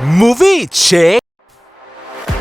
Movie Check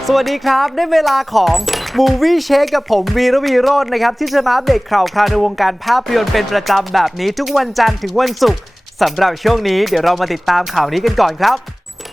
สวัสดีครับ ได้เวลาของ Movie Check กับผมวีระวีโรจน์นะครับ ที่จะมาอัปเดตข่าวคราวในวงการภาพยนตร์เป็นประจำแบบนี้ทุกวันจันทร์ถึงวันศุกร์สำหรับช่วงนี้เดี๋ยวเรามาติดตามข่าวนี้กันก่อนครับ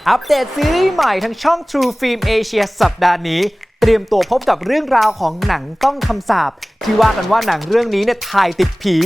อัปเดตซีรีส์ใหม่ทั้งช่อง True Film Asia สัปดาห์นี้ เตรียมตัวพบกับเรื่องราวของหนังต้องคำสาปที่ว่ากันว่าหนังเรื่องนี้เนี่ยถ่ายติดผี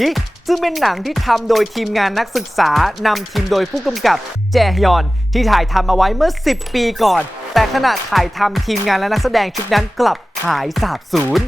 ซึ่งเป็นหนังที่ทำโดยทีมงานนักศึกษานำทีมโดยผู้กำกับแจฮยอน ที่ถ่ายทำเอาไว้เมื่อ 10 ปีก่อน แต่ขณะถ่ายทำทีมงานและนักแสดงชุดนั้นกลับหายสาบสูญ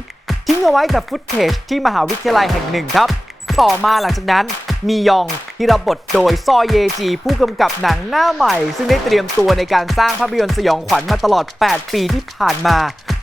ทิ้งเอาไว้กับฟุตเทจที่มหาวิทยาลัยแห่งหนึ่งครับ ต่อมาหลังจากนั้นมียองที่รับบทโดยซอเยจี ผู้กำกับหนังหน้าใหม่ ซึ่งได้เตรียมตัวในการสร้างภาพยนตร์สยองขวัญมาตลอด 8 ปีที่ผ่านมา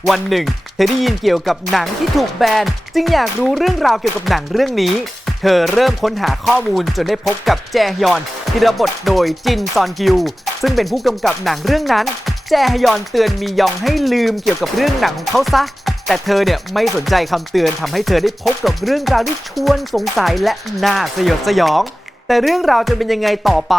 วันหนึ่ง เธอได้ยินเกี่ยวกับหนังที่ถูกแบน จึงอยากรู้เรื่องราวเกี่ยวกับหนังเรื่องนี้ เธอเริ่มค้นหาข้อมูลจนได้พบกับแจฮยอน ที่รับบทโดยจินซอนกิว ซึ่งเป็นผู้กำกับหนังเรื่องนั้น แจฮยอนเตือนมียองให้ลืมเกี่ยวกับเรื่องหนังของเขาซะ แต่เธอเนี่ยไม่สนใจคำเตือนทำให้เธอได้พบกับเรื่องราวที่ชวนสงสัยและน่าสยดสยอง แต่เรื่องราวจะเป็นยังไงต่อไป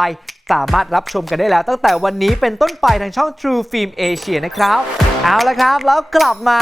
สามารถรับชมกันได้แล้ว ตั้งแต่วันนี้เป็นต้นไปทางช่อง True Film Asia นะครับ เอาละครับ แล้วกลับมา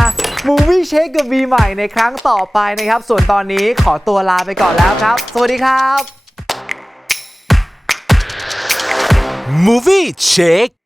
มูวี่เชคกับวีใหม่ในครั้งต่อไปนะครับ ส่วนตอนนี้ขอตัวลาไปก่อนแล้วครับ สวัสดีครับ Movie Check